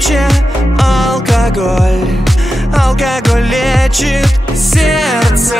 крепче алкоголь. Алкоголь лечит сердце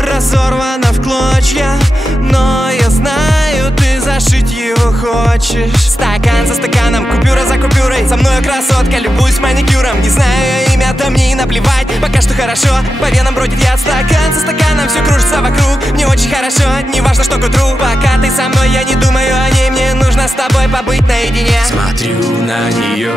Разорвано в клочья Но я знаю, ты зашить его хочешь. Стакан за стаканом, купюра за купюрой Со мной красотка, любуюсь маникюром. Не знаю ее имя, да мне и наплевать Пока что хорошо, по венам бродит я, Стакан за стаканом, все кружится вокруг. Мне очень хорошо, не важно, что к утру. Пока ты со мной, я не думаю о ней Мне нужно с тобой побыть наедине. Смотрю на нее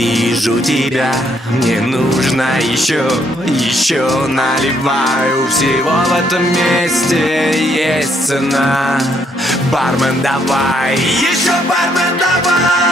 вижу тебя. Мне нужно еще, еще наливаю. Всего в этом месте есть цена. Бармен, давай, еще бармен, давай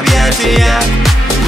чужих объятиях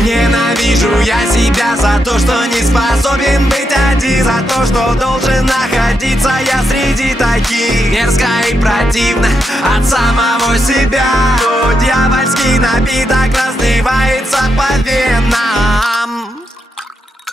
Ненавижу я себя за то, что не способен быть один За то, что должен находиться я среди таких. Мерзко и противно от самого себя. Но дьявольский напиток разливается по венам.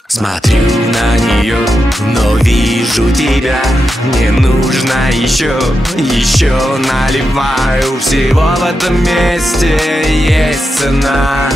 Смотрю на нее, но вижу тебя. Мне нужно еще, еще наливаю. Всего в этом месте есть цена.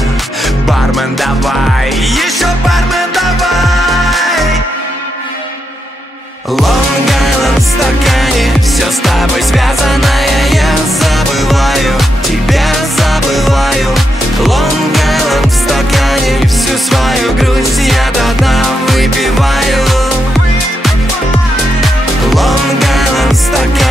Бармен, давай, еще бармен,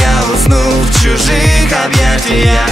я усну в чужих объятиях